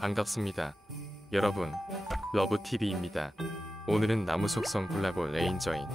반갑습니다. 여러분, 러브TV입니다. 오늘은 나무 속성 콜라보 레인저인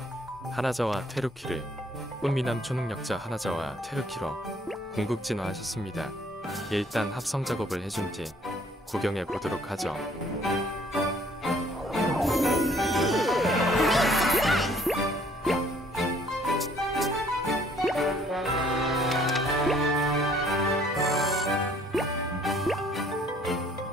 하나자와 테루키를 꽃미남 초능력자 하나자와 테루키로 궁극진화하셨습니다. 일단 합성 작업을 해준 뒤 구경해 보도록 하죠.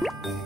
Success!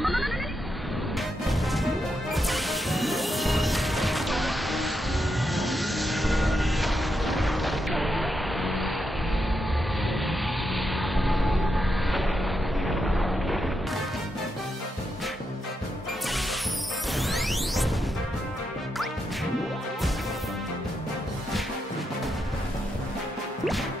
You